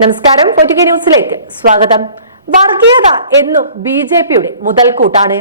നമസ്കാരം പൊറ്റുകെ ന്യൂസിലേക്ക് സ്വാഗതം. വർഗീയത എന്നും ബി ജെ പിയുടെ മുതൽക്കൂട്ടാണ്.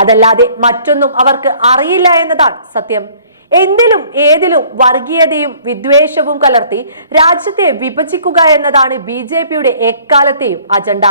അതല്ലാതെ മറ്റൊന്നും അവർക്ക് അറിയില്ല എന്നതാണ് സത്യം. എന്തിലും ഏതിലും വർഗീയതയും വിദ്വേഷവും കലർത്തി രാജ്യത്തെ വിഭജിക്കുക എന്നതാണ് ബി ജെ പിയുടെ എക്കാലത്തെയും അജണ്ട.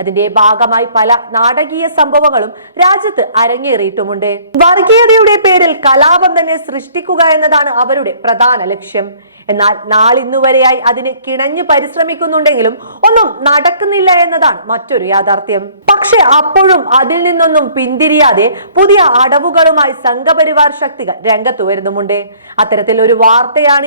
അതിന്റെ ഭാഗമായി പല നാടകീയ സംഭവങ്ങളും രാജ്യത്ത് അരങ്ങേറിയിട്ടുമുണ്ട്. വർഗീയതയുടെ പേരിൽ കലാപം തന്നെ സൃഷ്ടിക്കുക എന്നതാണ് അവരുടെ പ്രധാന ലക്ഷ്യം. എന്നാൽ നാളിന്നുവരെയായി അതിന് കിണഞ്ഞു പരിശ്രമിക്കുന്നുണ്ടെങ്കിലും ഒന്നും നടക്കുന്നില്ല എന്നതാണ് മറ്റൊരു യാഥാർത്ഥ്യം. പക്ഷെ അപ്പോഴും അതിൽ നിന്നൊന്നും പിന്തിരിയാതെ പുതിയ അടവുകളുമായി സംഘപരിവാർ ശക്തികൾ രംഗത്തു വരുന്നുമുണ്ട്. അത്തരത്തിൽ ഒരു വാർത്തയാണ്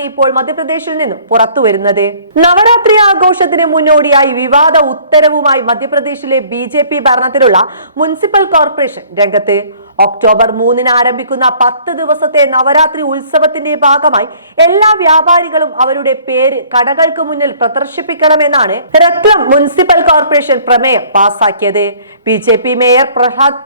ഇപ്പോൾ മധ്യപ്രദേശിൽ നിന്നും പുറത്തു വരുന്നത്. നവരാത്രി ആഘോഷത്തിന് മുന്നോടിയായി വിവാദ ഉത്തരവുമായി മധ്യപ്രദേശിലെ ബി ഭരണത്തിലുള്ള മുനിസിപ്പൽ കോർപ്പറേഷൻ രംഗത്ത്. ഒക്ടോബർ മൂന്നിന് ആരംഭിക്കുന്ന പത്ത് ദിവസത്തെ നവരാത്രി ഉത്സവത്തിന്റെ ഭാഗമായി എല്ലാ വ്യാപാരികളും അവരുടെ പേര് കടകൾക്ക് മുന്നിൽ പ്രദർശിപ്പിക്കണമെന്നാണ് രത്ലം മുനിസിപ്പൽ കോർപ്പറേഷൻ പ്രമേയം പാസാക്കിയത്. B J P mayor Prahlad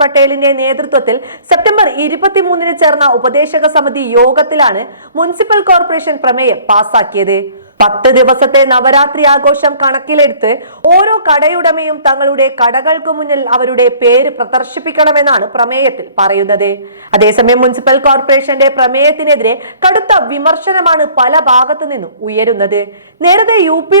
പട്ടേലിന്റെ നേതൃത്വത്തിൽ സെപ്റ്റംബർ ഇരുപത്തിമൂന്നിന് ചേർന്ന ഉപദേശക സമിതി യോഗത്തിലാണ് മുനിസിപ്പൽ കോർപ്പറേഷൻ പ്രമേയം പാസാക്കിയത്. പത്ത് ദിവസത്തെ നവരാത്രി ആഘോഷം കണക്കിലെടുത്ത് ഓരോ കടയുടമയും തങ്ങളുടെ കടകൾക്ക് മുന്നിൽ അവരുടെ പേര് പ്രദർശിപ്പിക്കണമെന്നാണ് പ്രമേയത്തിൽ പറയുന്നത്. അതേസമയം മുനിസിപ്പൽ കോർപ്പറേഷന്റെ പ്രമേയത്തിനെതിരെ കടുത്ത വിമർശനമാണ് പല ഭാഗത്തു നിന്നും ഉയരുന്നത്. നേരത്തെ യു പി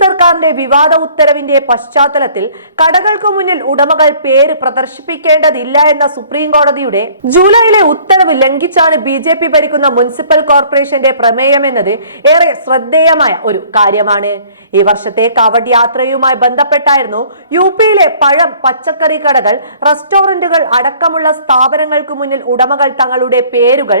സർക്കാരിന്റെ വിവാദ ഉത്തരവിന്റെ പശ്ചാത്തലത്തിൽ കടകൾക്ക് മുന്നിൽ ഉടമകൾ പേര് പ്രദർശിപ്പിക്കേണ്ടതില്ല എന്ന സുപ്രീം കോടതിയുടെ ജൂലൈയിലെ ഉത്തരവ് ലംഘിച്ചാണ് ബി ഭരിക്കുന്ന മുനിസിപ്പൽ കോർപ്പറേഷന്റെ പ്രമേയം എന്നത് ഏറെ ശ്രദ്ധേയമായ ഒരു കാര്യമാണ്. ഈ വർഷത്തെ കാവഡ് യാത്രയുമായി ബന്ധപ്പെട്ടായിരുന്നു യു പിയിലെ പഴം പച്ചക്കറി കടകൾ റെസ്റ്റോറന്റുകൾ അടക്കമുള്ള സ്ഥാപനങ്ങൾക്ക് മുന്നിൽ ഉടമകൾ തങ്ങളുടെ പേരുകൾ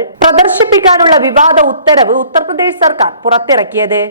പ്രദർശിപ്പിക്കാനുള്ള വിവാദ ഉത്തരവ് ഉത്തർപ്രദേശ് സർക്കാർ പുറത്തിറക്കിയത്.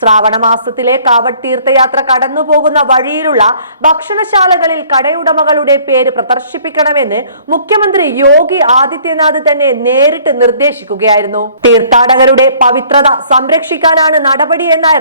ശ്രാവണ മാസത്തിലെ കാവട് തീർത്ഥയാത്ര കടന്നു പോകുന്ന വഴിയിലുള്ള ഭക്ഷണശാലകളിൽ കടയുടമകളുടെ പേര് പ്രദർശിപ്പിക്കണമെന്ന് മുഖ്യമന്ത്രി യോഗി ആദിത്യനാഥ് തന്നെ നേരിട്ട് നിർദ്ദേശിക്കുകയായിരുന്നു. തീർത്ഥാടകരുടെ പവിത്രത സംരക്ഷിക്കാനാണ് നടപടി എന്നായിരുന്നു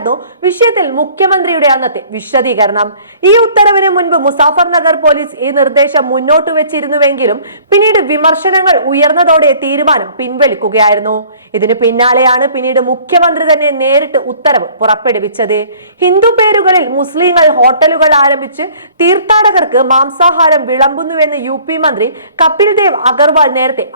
വിഷയത്തിൽ മുഖ്യമന്ത്രിയുടെ അന്നത്തെ വിശദീകരണം. ഈ ഉത്തരവിന് മുൻപ് മുസാഫർ നഗർ പോലീസ് ഈ നിർദ്ദേശം മുന്നോട്ട് വെച്ചിരുന്നുവെങ്കിലും പിന്നീട് വിമർശനങ്ങൾ ഉയർന്നതോടെ തീരുമാനം പിൻവലിക്കുകയായിരുന്നു. ഇതിന് പിന്നാലെയാണ് പിന്നീട് മുഖ്യമന്ത്രി തന്നെ നേരിട്ട് ഉത്തരവ് പുറപ്പെടുവിച്ചത്. ഹിന്ദു പേരുകളിൽ മുസ്ലിങ്ങൾ ഹോട്ടലുകൾ ആരംഭിച്ച് തീർത്ഥാടകർക്ക് മാംസാഹാരം വിളമ്പുന്നുവെന്ന് യു പി മന്ത്രി കപിൽ ദേവ് അഗർവാൾ നേരത്തെ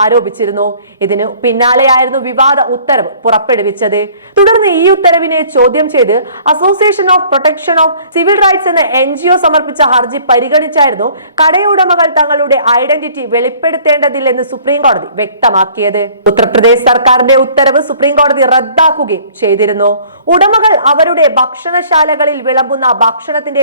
ആരോപിച്ചിരുന്നു. ഇതിന് പിന്നാലെയായിരുന്നു വിവാദ ഉത്തരവ് പുറപ്പെടുവിച്ചത്. തുടർന്ന് ഈ ഉത്തരവിനെ ചോദ്യം ചെയ്ത് association of protection of civil rights എന്ന എൻ സമർപ്പിച്ച ഹർജി പരിഗണിച്ചായിരുന്നു കടയുടമകൾ തങ്ങളുടെ ഐഡന്റിറ്റി വെളിപ്പെടുത്തേണ്ടതില്ലെന്ന് സുപ്രീം കോടതി വ്യക്തമാക്കിയത്. ഉത്തർപ്രദേശ് സർക്കാരിന്റെ ഉത്തരവ് സുപ്രീം കോടതി റദ്ദാക്കുകയും ചെയ്തിരുന്നു. ഉടമകൾ അവരുടെ ഭക്ഷണശാലകളിൽ വിളമ്പുന്ന ഭക്ഷണത്തിന്റെ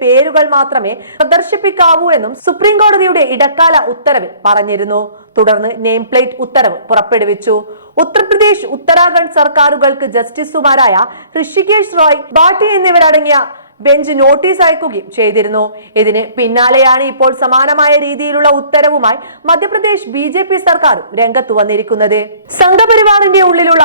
പേരുകൾ മാത്രമേ പ്രദർശിപ്പിക്കാവൂ എന്നും സുപ്രീം കോടതിയുടെ ഇടക്കാല ഉത്തരവിൽ പറഞ്ഞിരുന്നു. തുടർന്ന് നെയിം പ്ലേറ്റ് ഉത്തരവ് പുറപ്പെടുവിച്ചു. ഉത്തർപ്രദേശ് ഉത്തരാഖണ്ഡ് സർക്കാരുകൾക്ക് ജസ്റ്റിസുമാരായ ഋഷികേശ് റോയ് ബാട്ടി എന്നിവരടങ്ങിയ ബെഞ്ച് നോട്ടീസ് അയക്കുകയും ചെയ്തിരുന്നു. ഇതിന് പിന്നാലെയാണ് ഇപ്പോൾ സമാനമായ രീതിയിലുള്ള ഉത്തരവുമായി മധ്യപ്രദേശ് ബി ജെ പി സർക്കാരും രംഗത്തു വന്നിരിക്കുന്നത്. സംഘപരിവാറിന്റെ ഉള്ളിലുള്ള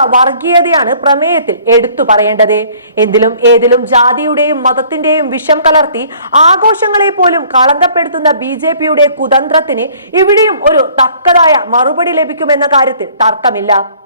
വർഗീയതയാണ് പ്രമേയത്തിൽ എടുത്തു പറയേണ്ടത്. എന്തിലും ഏതിലും ജാതിയുടെയും മതത്തിന്റെയും വിഷം കലർത്തി ആഘോഷങ്ങളെ പോലും കളങ്കപ്പെടുത്തുന്ന ബി ജെ പിയുടെ കുതന്ത്രത്തിന് ഇവിടെയും ഒരു തക്കതായ മറുപടി ലഭിക്കുമെന്ന കാര്യത്തിൽ തർക്കമില്ല.